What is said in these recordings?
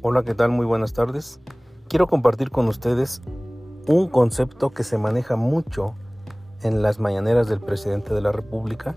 Hola, ¿qué tal? Muy buenas tardes. Quiero compartir con ustedes un concepto que se maneja mucho en las mañaneras del presidente de la República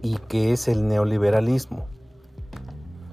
y que es el neoliberalismo.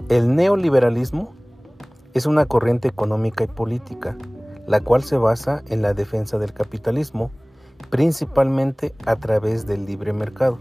El neoliberalismo es una corriente económica y política, la cual se basa en la defensa del capitalismo, principalmente a través del libre mercado.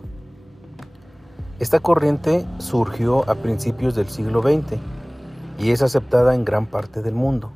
Esta corriente surgió a principios del siglo XX y es aceptada en gran parte del mundo.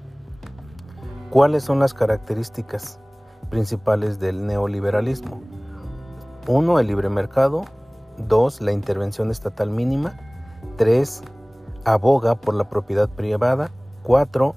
¿Cuáles son las características principales del neoliberalismo? Uno, el libre mercado. Dos, la intervención estatal mínima. Tres, aboga por la propiedad privada. Cuatro,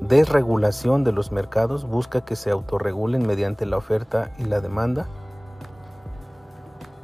desregulación de los mercados. Busca que se autorregulen mediante la oferta y la demanda.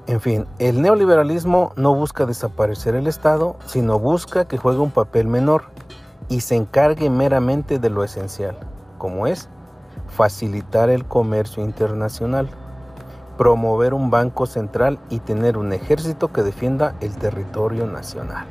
En fin, el neoliberalismo no busca desaparecer el Estado, sino busca que juegue un papel menor y se encargue meramente de lo esencial, como es facilitar el comercio internacional, promover un banco central y tener un ejército que defienda el territorio nacional.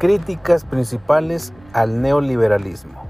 Críticas principales al neoliberalismo.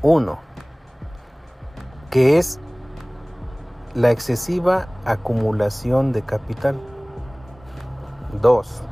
1. Que es la excesiva acumulación de capital. 2.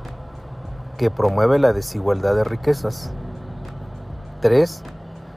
Que promueve la desigualdad de riquezas. 3.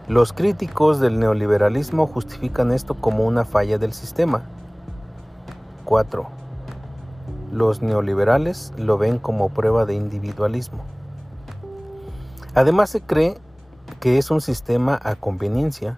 Los críticos del neoliberalismo justifican esto como una falla del sistema. 4. Los neoliberales lo ven como prueba de individualismo. Además se cree que es un sistema a conveniencia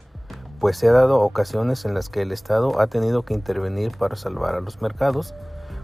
pues se ha dado ocasiones en las que el Estado ha tenido que intervenir para salvar a los mercados,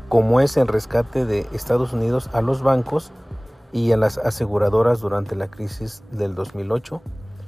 como es el rescate de Estados Unidos a los bancos y a las aseguradoras durante la crisis del 2008.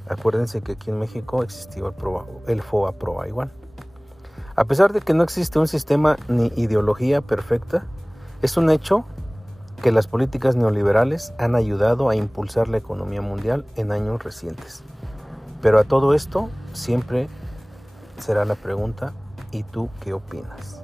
Acuérdense que aquí en México existía el, FOA igual. A pesar de que no existe un sistema ni ideología perfecta, es un hecho que las políticas neoliberales han ayudado a impulsar la economía mundial en años recientes. Pero a todo esto siempre será la pregunta, ¿y tú qué opinas?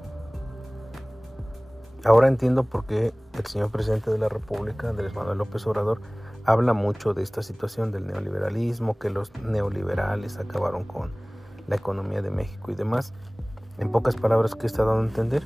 Ahora entiendo por qué el señor presidente de la República, Andrés Manuel López Obrador, habla mucho de esta situación del neoliberalismo, que los neoliberales acabaron con la economía de México y demás. En pocas palabras, ¿qué está dando a entender?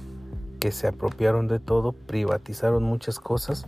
Que se apropiaron de todo, privatizaron muchas cosas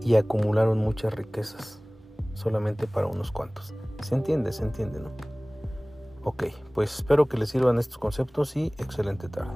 y acumularon muchas riquezas, solamente para unos cuantos. ¿Se entiende? ¿Se entiende, no? Ok, pues espero que les sirvan estos conceptos y excelente tarde.